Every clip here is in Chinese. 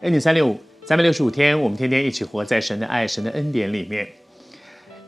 恩典三六五，三百六十五天，我们天天一起活在神的爱、神的恩典里面。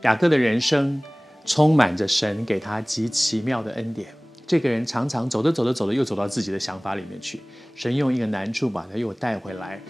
雅各的人生充满着神给他极奇妙的恩典。这个人常常走着走着走着，又走到自己的想法里面去。神用一个难处把他又带回来。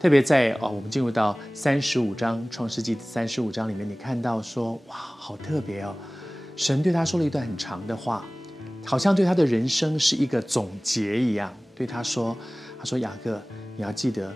特别在哦，我们进入到三十五章创世纪三十五章里面，你看到说哇，好特别哦。神对他说了一段很长的话，好像对他的人生是一个总结一样。对他说：“他说雅各，你要记得，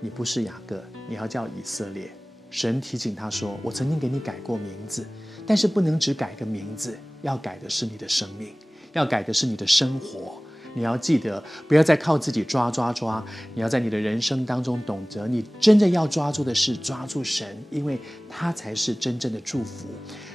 你不是雅各，你要叫以色列。”神提醒他说：“我曾经给你改过名字，但是不能只改个名字，要改的是你的生命，要改的是你的生活。你要记得，不要再靠自己抓抓抓，你要在你的人生当中懂得，你真正要抓住的是抓住神，因为他才是真正的祝福，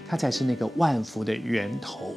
他才是那个万福的源头。”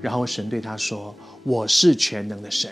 然后神对他说：“我是全能的神。”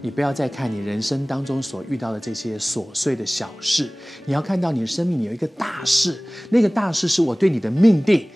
你不要再看你人生当中所遇到的这些琐碎的小事，你要看到你的生命里有一个大事，那个大事是我对你的命定，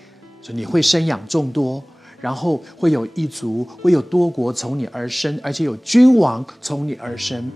说你会生养众多，然后会有一族，会有多国从你而生，而且有君王从你而生。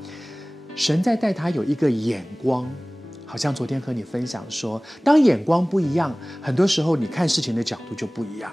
神在带他有一个眼光，好像昨天和你分享说，当眼光不一样，很多时候你看事情的角度就不一样。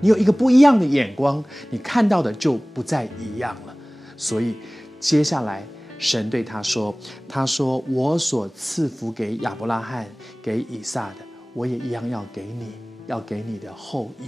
你有一个不一样的眼光，你看到的就不再一样了。所以。接下来，神对他说：“他说我所赐福给亚伯拉罕、给以撒的，我也一样要给你，要给你的后裔。”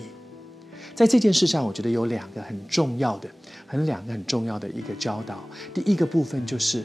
在这件事上，我觉得有两个很重要的、很两个很重要的一个教导。第一个部分就是，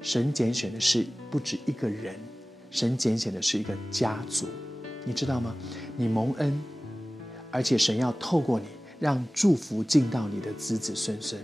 神拣选的是不止一个人，神拣选的是一个家族。你知道吗？你蒙恩，而且神要透过你。让祝福进到你的子子孙孙，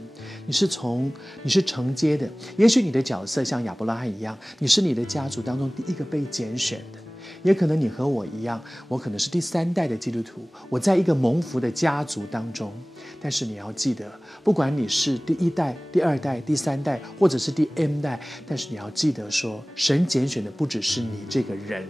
你是从你是承接的。也许你的角色像亚伯拉罕一样，你是你的家族当中第一个被拣选的；也可能你和我一样，我可能是第三代的基督徒，我在一个蒙福的家族当中。但是你要记得，不管你是第一代、第二代、第三代，或者是第 M 代，但是你要记得说，神拣选的不只是你这个人，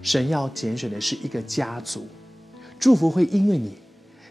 神要拣选的是一个家族，祝福会因为你。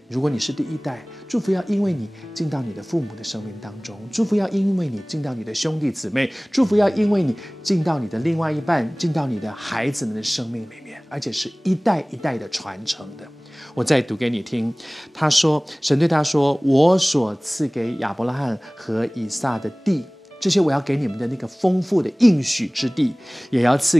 如果你是第一代，祝福要因为你进到你的父母的生命当中，祝福要因为你进到你的兄弟姊妹，祝福要因为你进到你的另外一半，进到你的孩子们的生命里面，而且是一代一代的传承的。我再读给你听，他说：“神对他说，我所赐给亚伯拉罕和以撒的地，这些我要给你们的那个丰富的应许之地，也要赐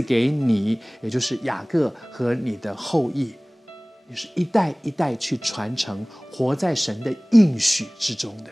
给你，也就是雅各和你的后裔。”你是一代一代去传承，活在神的应许之中的。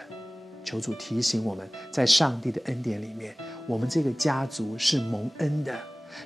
求主提醒我们，在上帝的恩典里面，我们这个家族是蒙恩的，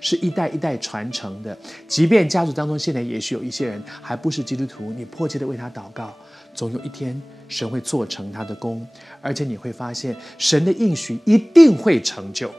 是一代一代传承的。即便家族当中现在也许有一些人还不是基督徒，你迫切的为他祷告，总有一天神会做成他的功，而且你会发现神的应许一定会成就。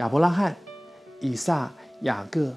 亚伯拉罕、以撒、雅各。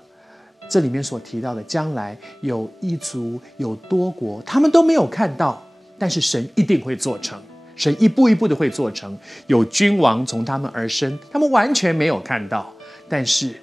这里面所提到的将来有一族有多国，他们都没有看到，但是神一定会做成，神一步一步的会做成。有君王从他们而生，他们完全没有看到，但是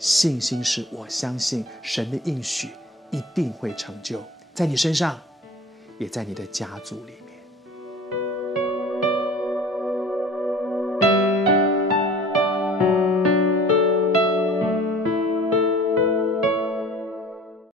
信心是我相信神的应许一定会成就在你身上，也在你的家族里面。